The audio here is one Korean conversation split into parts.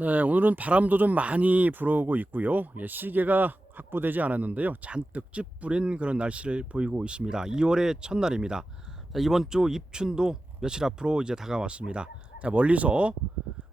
네, 오늘은 바람도 좀 많이 불어오고 있고요. 예, 시계가 확보되지 않았는데요. 잔뜩 찌뿌린 그런 날씨를 보이고 있습니다. 2월의 첫날입니다. 자, 이번 주 입춘도 며칠 앞으로 이제 다가왔습니다. 자, 멀리서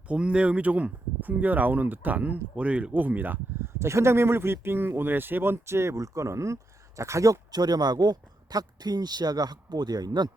봄 내음이 조금 풍겨 나오는 듯한 월요일 오후입니다. 자, 현장 매물 브리핑 오늘의 세 번째 물건은 자, 가격 저렴하고 탁 트인 시야가 확보되어 있는 예,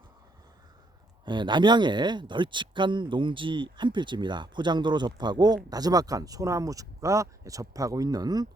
남양의 널찍한 농지 한 필지입니다. 포장도로 접하고 나지막한 소나무 숲과 접하고 있는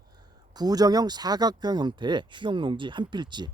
부정형 사각형 형태의 휴경 농지 한 필지.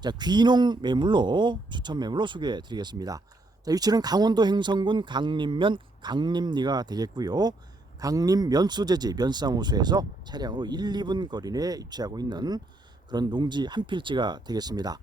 자, 귀농 매물로 추천 매물로 소개해 드리겠습니다. 자, 위치는 강원도 행성군 강림면 강림리가 되겠고요. 강림 면수제지 면상호수에서 차량으로 1, 2분 거리 내에 위치하고 있는 그런 농지 한 필지가 되겠습니다.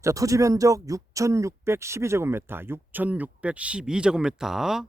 자, 토지 면적 6,612제곱미터, 6,612제곱미터.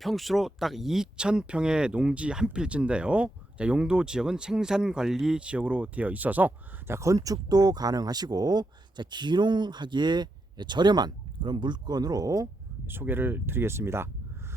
평수로 딱 2,000평의 농지 한 필지인데요. 자, 용도 지역은 생산 관리 지역으로 되어 있어서 자, 건축도 가능하시고 자, 기농하기에 저렴한 그런 물건으로 소개를 드리겠습니다.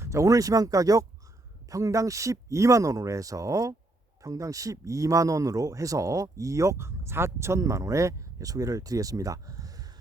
자, 오늘 희망 가격 평당 12만 원으로 해서 평당 12만 원으로 해서 2억 4천만 원에 소개를 드리겠습니다.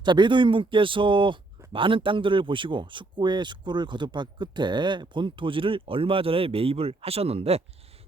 자, 매도인 분께서 많은 땅들을 보시고 숙고에 숙고를 거듭한 끝에 본 토지를 얼마 전에 매입을 하셨는데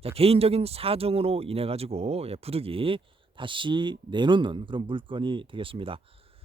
자, 개인적인 사정으로 인해 가지고 예, 부득이 다시 내놓는 그런 물건이 되겠습니다.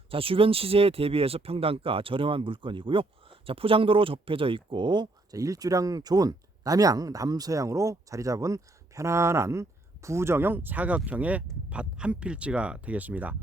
자, 주변 시세에 대비해서 평당가 저렴한 물건이고요. 자, 포장도로 접해져 있고 자, 일주량 좋은 남양 남서양으로 자리 잡은 편안한 부정형 사각형의 밭 한 필지가 되겠습니다.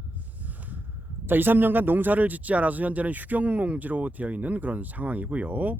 자, 2, 3년간 농사를 짓지 않아서 현재는 휴경농지로 되어 있는 그런 상황이고요.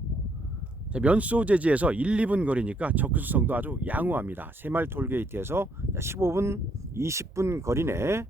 자, 면소 재지에서 1, 2분 거리니까 접근성도 아주 양호합니다. 새말 톨게이트에서 15분, 20분 거리 내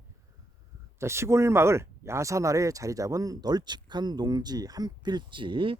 자, 시골 마을 야산 아래 자리 잡은 널찍한 농지 한 필지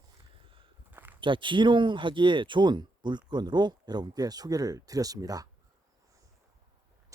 자, 기농하기에 좋은 물건으로 여러분께 소개를 드렸습니다.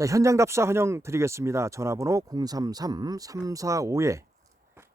자, 현장 답사 환영 드리겠습니다. 전화번호 033-345에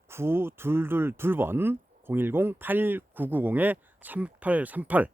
9222번 010-8990-3838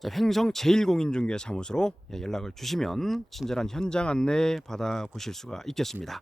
자, 횡성 제1공인중개사무소로 예, 연락을 주시면 친절한 현장 안내 받아보실 수가 있겠습니다.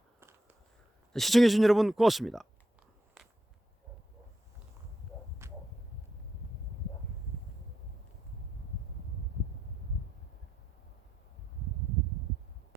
시청해주신 여러분 고맙습니다.